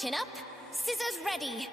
Chin up, scissors ready.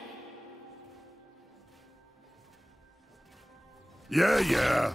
Yeah, yeah.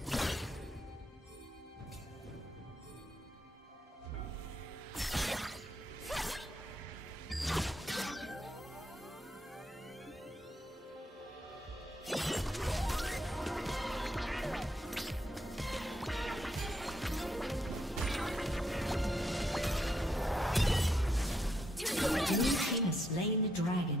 slain the dragon.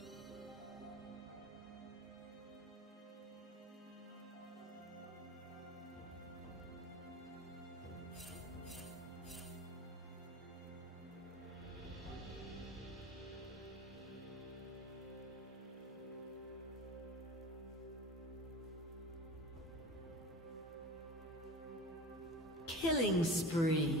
Killing spree.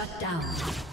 Shut down.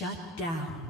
Shut down.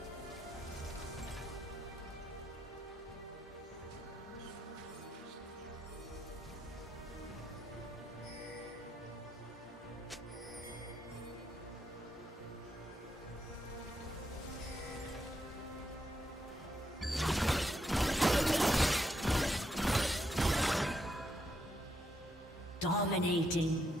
Dominating.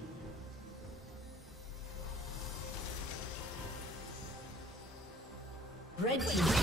Red team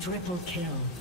triple kill.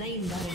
Slain Baron